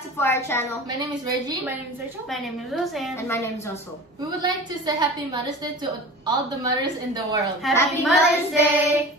back to 4R channel. My name is Reggie. My name is Rachel. My name is Roseanne. And my name is also. We would like to say Happy Mother's Day to all the mothers in the world. Happy Mother's Day!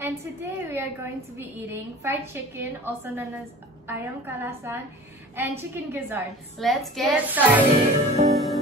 And today we are going to be eating fried chicken, also known as ayam kalasan, and chicken gizzards. Let's get started.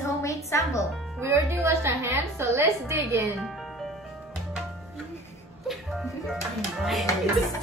And homemade sambal. We already washed our hands, so let's dig in.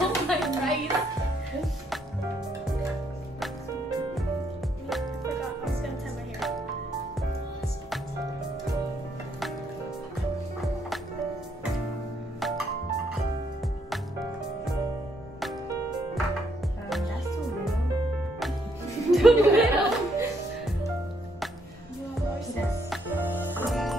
oh my rice.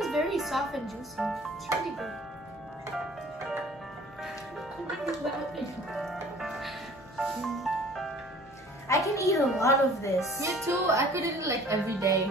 Is very soft and juicy. It's really good. I can eat a lot of this. Me too. I could eat it like every day.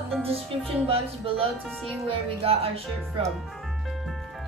Out the description box below to see where we got our shirt from.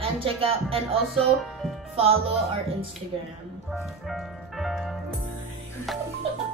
And check out and also follow our Instagram.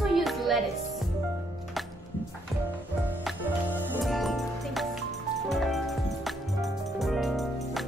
also use lettuce.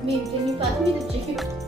Can you pass me the chicken?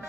Mm,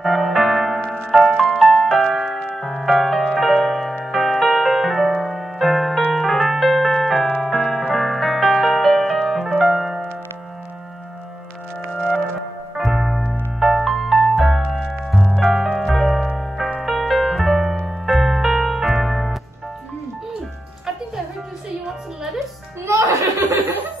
I think I heard you say you want some lettuce? No!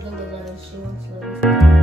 she wants little.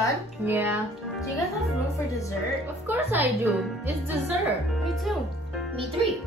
done? Yeah. Do you guys have room for dessert? Of course I do. It's dessert. Me too. Me three.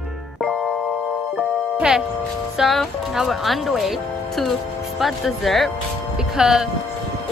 Okay, so now we're on the way to spot dessert because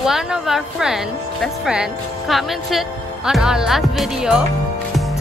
one of our friends, best friend, commented on our last video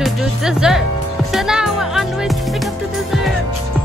to do dessert. So now we're on the way to pick up the dessert.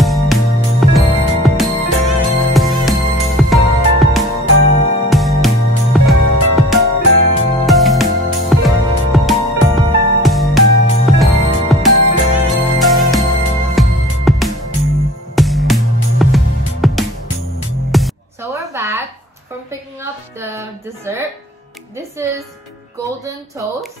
Golden Toast,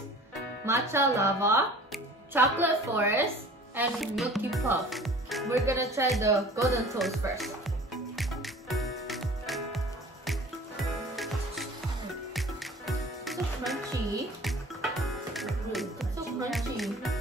Matcha Lava, Chocolate Forest, and Milky Puff. We're gonna try the Golden Toast first. So crunchy. So crunchy.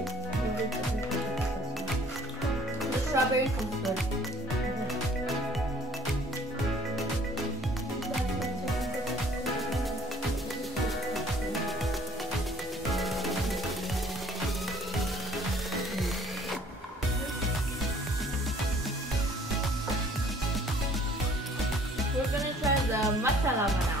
Gonna try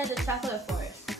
Now we're gonna try the chocolate forest.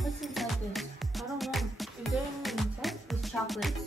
What's inside this? I don't know. Is there anything inside? It's chocolates.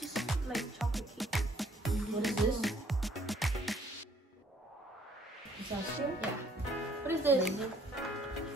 Just like chocolate cake. What is this? Is that Pistachio? Yeah. What is this? Laser?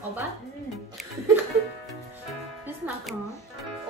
Obat? Oh, mm. this is macaron.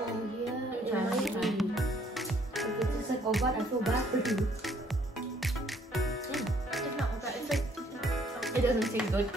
Oh yeah, it Yeah, might yeah. be. If it's like oh, obat, I feel bad for you. It doesn't taste good.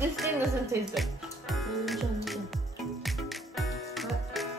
This thing doesn't taste good. Siya, siya.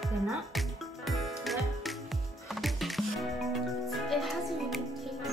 They're not? it has a unique taste.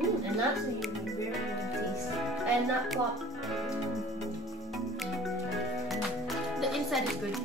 Mm, and that's a very, very good taste. And not pop. The inside is good.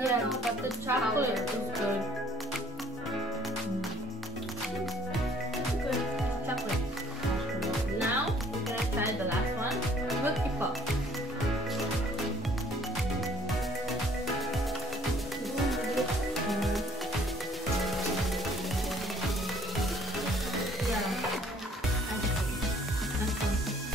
Yeah, but the chocolate is. Good.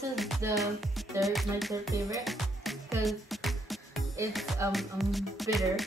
This is the third, my third favorite because it's um um bitter.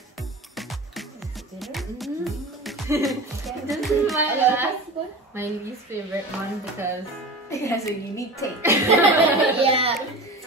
Mhm. this is my last, my least favorite one because It has a unique taste. yeah.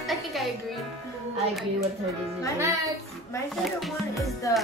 I think I agree. I agree with her decision. My Next, my favorite one is the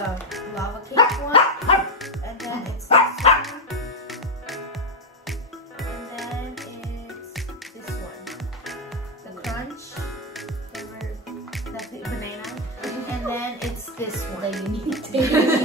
lava cake one, and then it's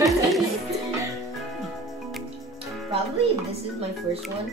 Probably this is my first one.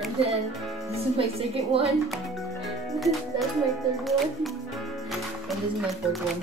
And then this is my second one. That's my third one. And this is my fourth one.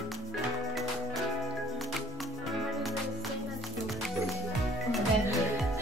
Okay.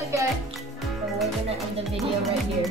Okay. So we're gonna end the video right here.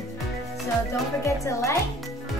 So don't forget to like,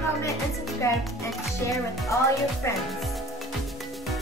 comment, and subscribe, and share with all your friends.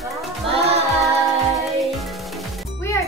Bye. Bye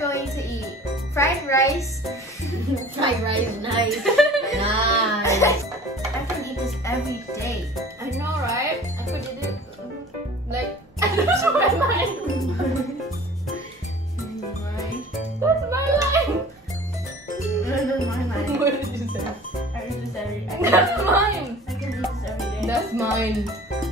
going to eat fried rice. fried rice, nice. nice. I can eat this every day. I know, right? I could eat